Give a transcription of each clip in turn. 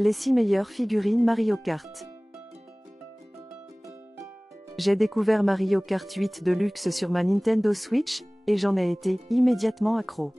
Les 6 meilleures figurines Mario Kart. J'ai découvert Mario Kart 8 Deluxe sur ma Nintendo Switch, et j'en ai été immédiatement accro.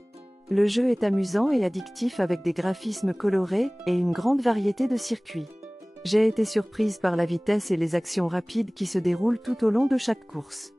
Le jeu est amusant et addictif avec des graphismes colorés et une grande variété de circuits. J'ai été surprise par la vitesse et les actions rapides qui se déroulent tout au long de chaque course.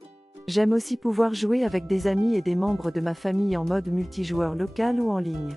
J'aime aussi pouvoir jouer avec des amis et des membres de ma famille en mode multijoueur local ou en ligne.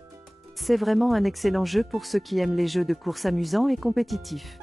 C'est vraiment un excellent jeu pour ceux qui aiment les jeux de course amusants et compétitifs.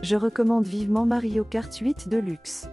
Je recommande vivement Mario Kart 8 Deluxe.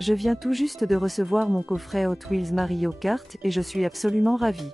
Je viens tout juste de recevoir mon coffret Hot Wheels Mario Kart et je suis absolument ravi.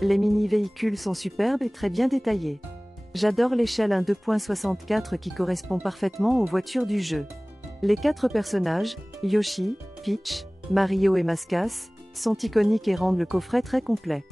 Les mini-véhicules sont superbes et très bien détaillés. J'adore l'échelle 1 2.64 qui correspond parfaitement aux voitures du jeu. Les quatre personnages, Yoshi, Peach, Mario et Mascas, sont iconiques et rendent le coffret très complet.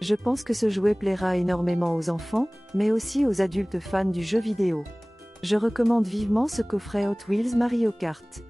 Je pense que ce jouet plaira énormément aux enfants, mais aussi aux adultes fans du jeu vidéo. Je recommande vivement ce coffret Hot Wheels Mario Kart.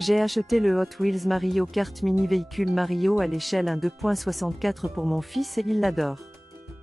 J'ai acheté le Hot Wheels Mario Kart mini véhicule Mario à l'échelle 1 2.64 pour mon fils et il l'adore.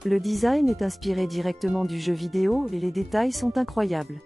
Le design est inspiré directement du jeu vidéo et les détails sont incroyables.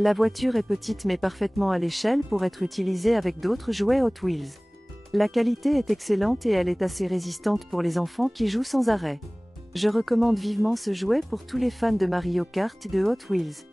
La voiture est petite mais parfaitement à l'échelle pour être utilisée avec d'autres jouets Hot Wheels. La qualité est excellente et elle est assez résistante pour les enfants qui jouent sans arrêt. Je recommande vivement ce jouet pour tous les fans de Mario Kart de Hot Wheels.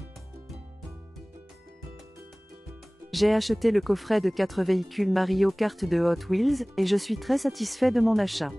J'ai acheté le coffret de 4 véhicules Mario Kart de Hot Wheels, et je suis très satisfait de mon achat.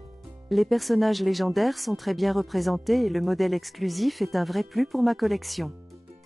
Les personnages légendaires sont très bien représentés et le modèle exclusif est un vrai plus pour ma collection.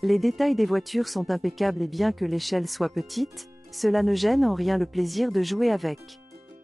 Les détails des voitures sont impeccables et bien que l'échelle soit petite, cela ne gêne en rien le plaisir de jouer avec.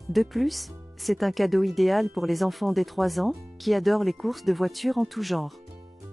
De plus, c'est un cadeau idéal pour les enfants des 3 ans, qui adorent les courses de voitures en tout genre.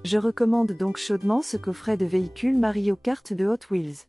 Je recommande donc chaudement ce coffret de véhicules Mario Kart de Hot Wheels.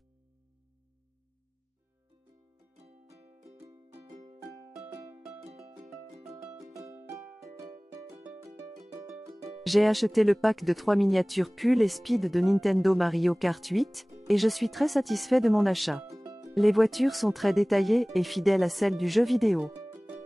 J'ai acheté le pack de 3 miniatures Pull et Speed de Nintendo Mario Kart 8, et je suis très satisfait de mon achat. Les voitures sont très détaillées et fidèles à celles du jeu vidéo.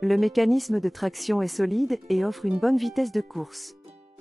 Le mécanisme de traction est solide et offre une bonne vitesse de course.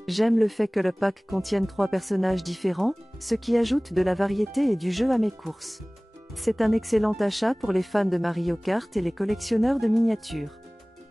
J'aime le fait que le pack contienne trois personnages différents, ce qui ajoute de la variété et du jeu à mes courses. C'est un excellent achat pour les fans de Mario Kart et les collectionneurs de miniatures.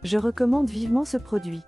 Je recommande vivement ce produit.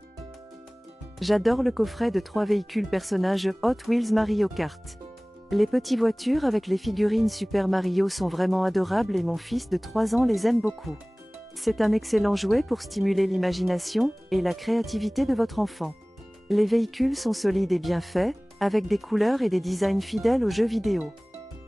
J'adore le coffret de trois véhicules personnages Hot Wheels Mario Kart. Les petites voitures avec les figurines Super Mario sont vraiment adorables et mon fils de 3 ans les aime beaucoup. C'est un excellent jouet pour stimuler l'imagination et la créativité de votre enfant. Les véhicules sont solides et bien faits, avec des couleurs et des designs fidèles aux jeux vidéo.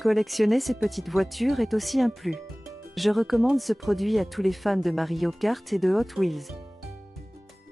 Collectionner ces petites voitures est aussi un plus. Je recommande ce produit à tous les fans de Mario Kart et de Hot Wheels.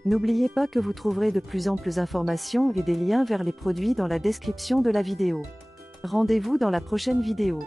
N'oubliez pas que vous trouverez de plus amples informations et des liens vers les produits dans la description de la vidéo. Rendez-vous dans la prochaine vidéo.